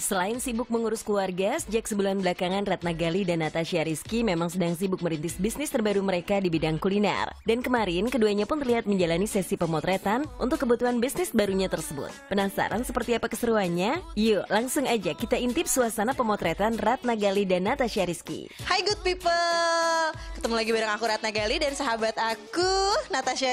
Selain sibuk mengurus keluarga, sejak sebulan belakangan Ratna Gali dan Natasha Rizky memang sedang sibuk merintis bisnis terbaru mereka di bidang kuliner. Dan kemarin keduanya pun terlihat menjalani sesi pemotretan untuk kebutuhan bisnis barunya tersebut. Penasaran seperti apa keseruannya? Yuk langsung aja kita intip suasana pemotretan Ratna Gali dan Natasha Rizky. Hai good people, ketemu lagi bareng aku Ratna Gali dan sahabat aku Natasha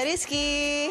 Rizky.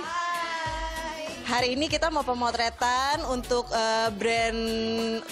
Hari ini kita mau pemotretan untuk uh, brand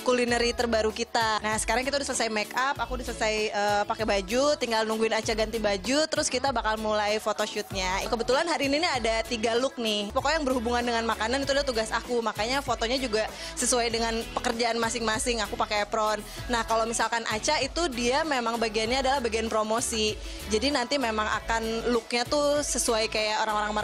kulineri terbaru kita. Nah sekarang kita udah selesai make up, aku udah selesai uh, pakai baju, tinggal nungguin Aca ganti baju, terus kita bakal mulai photoshootnya. Kebetulan hari ini ada tiga look nih. Pokoknya yang berhubungan dengan makanan itu adalah tugas aku, makanya fotonya juga sesuai dengan pekerjaan masing-masing. Aku pakai apron. Nah kalau misalkan Aca itu dia memang bagiannya adalah bagian promosi. Jadi nanti memang akan looknya tuh sesuai kayak orang-orang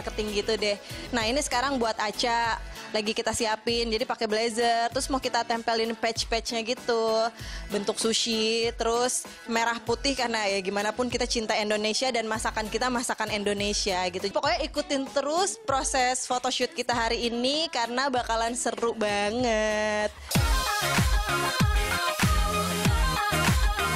marketing gitu deh. Nah ini sekarang buat Aca kaca lagi kita siapin jadi pakai blazer terus mau kita tempelin patch-patchnya gitu. Bentuk sushi terus merah putih karena ya gimana pun kita cinta Indonesia dan masakan kita masakan Indonesia gitu. Pokoknya ikutin terus proses photoshoot kita hari ini karena bakalan seru banget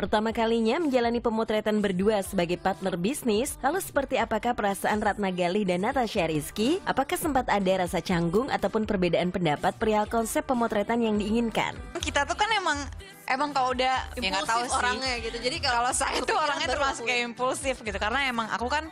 Pertama kalinya menjalani pemotretan berdua sebagai partner bisnis, lalu seperti apakah perasaan Ratna Gali dan Natasha Rizky? Apakah sempat ada rasa canggung ataupun perbedaan pendapat perihal konsep pemotretan yang diinginkan? Kita tuh kan emang emang kalau udah impulsif ya gak tahu sih. orangnya gitu. Jadi kalau saya tuh orangnya termasuk kayak impulsif gitu. Karena emang aku kan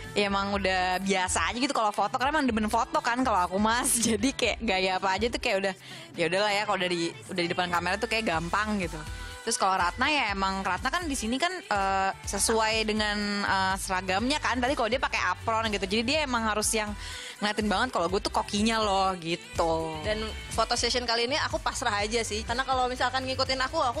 ya emang udah biasa aja gitu kalau foto. Karena emang demen foto kan kalau aku mas. Jadi kayak gaya apa aja tuh kayak udah ya udahlah ya kalau dari udah di depan kamera tuh kayak gampang gitu Terus kalau Ratna ya emang Ratna kan di sini kan uh, sesuai dengan uh, seragamnya kan. Tadi kalau dia pakai apron gitu. Jadi dia emang harus yang ngeliatin banget kalau gue tuh kokinya loh gitu. Dan foto session kali ini aku pasrah aja sih. Karena kalau misalkan ngikutin aku, aku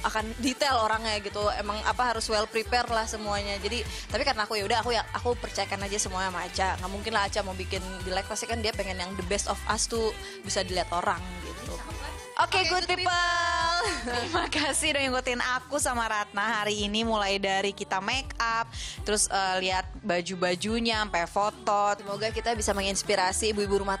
akan detail orangnya gitu. Emang apa harus well prepare lah semuanya. Jadi tapi karena aku ya udah aku ya aku percayakan aja semuanya sama Aca. Nggak mungkin lah Aca mau bikin di like pasti kan dia pengen yang the best of us tuh bisa dilihat orang gitu. Oke, okay, okay, good, good people. people. Terima kasih udah ngikutin aku sama Ratna hari ini mulai dari kita make up, terus uh, lihat baju-bajunya sampai foto. Semoga kita bisa menginspirasi ibu-ibu rumah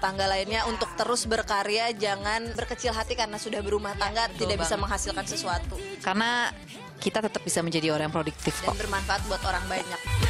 tangga lainnya yeah. untuk terus berkarya, jangan berkecil hati karena sudah berumah tangga yeah, tidak bisa menghasilkan sesuatu. Karena kita tetap bisa menjadi orang yang produktif dan bermanfaat buat orang banyak.